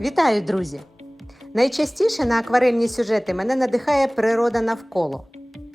Вітаю, друзі! Найчастіше на акварельні сюжети мене надихає природа навколо.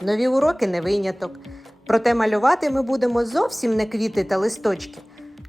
Нові уроки не виняток. Проте малювати ми будемо зовсім не квіти та листочки,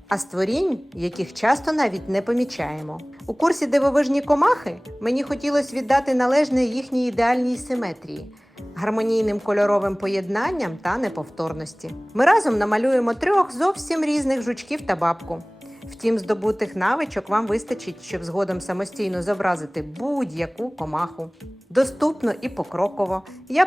а створінь, яких часто навіть не помічаємо. У курсі дивовижні комахи мені хотілося віддати належне їхній ідеальній симетрії, гармонійним кольоровим поєднанням та неповторності. Ми разом намалюємо трьох зовсім різних жучків та бабку. Втім, здобутих навичок вам вистачить, щоб згодом самостійно зобразити будь-яку комаху. Доступно і покроково я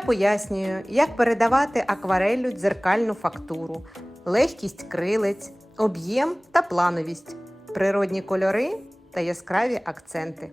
пояснюю, як передавати аквареллю дзеркальну фактуру, легкість крилець, об'єм та плановість, природні кольори та яскраві акценти.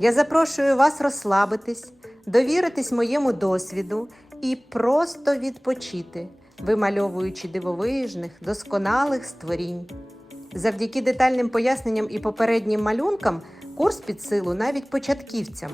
Я запрошую вас розслабитись, довіритись моєму досвіду і просто відпочити, вимальовуючи дивовижних, досконалих створінь. Завдяки детальним поясненням і попереднім малюнкам курс під силу навіть початківцям,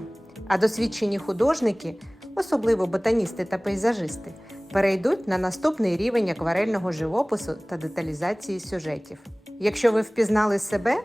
а досвідчені художники, особливо ботаністи та пейзажисти, перейдуть на наступний рівень акварельного живопису та деталізації сюжетів. Якщо ви впізнали себе,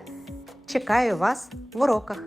чекаю вас в уроках.